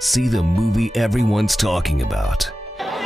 see the movie everyone's talking about.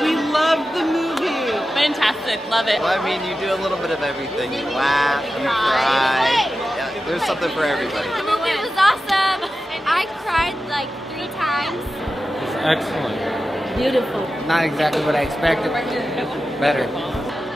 We love the movie. Fantastic, love it. Well, I mean, you do a little bit of everything. You laugh, you cry. Yeah, there's something for everybody. The movie was awesome. And I cried like three times. It's excellent. Beautiful. Not exactly what I expected. Better.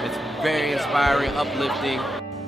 It's very inspiring, uplifting.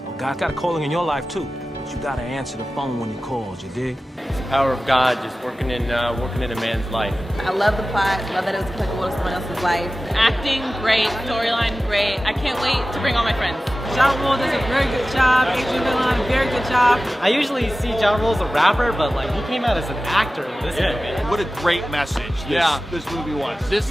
Oh, God's got a calling in your life too. But you gotta answer the phone when he calls, you dig? It's the power of God just working in uh, working in a man's life. I love the plot. Love that it was applicable to someone else's life. Acting, great. Storyline, great. I can't wait to bring all my friends. Ja Rule does a very good job. Adrienne Bailon, very good job. I usually see Ja Rule as a rapper, but like he came out as an actor in this movie. What a great message this, Yeah. this movie was. This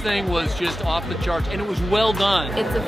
thing was just off the charts, and it was well done. It's a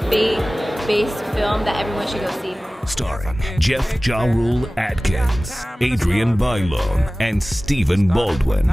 faith-based film that everyone should go see. Starring Jeff Ja Rule Atkins, Adrienne Bailon, and Stephen Baldwin.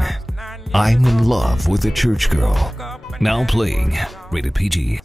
I'm in love with a church girl. Now playing. Rated PG.